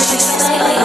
She's like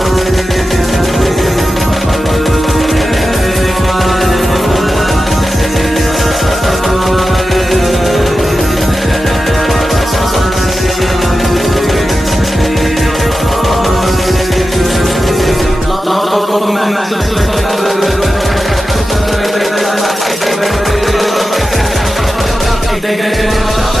They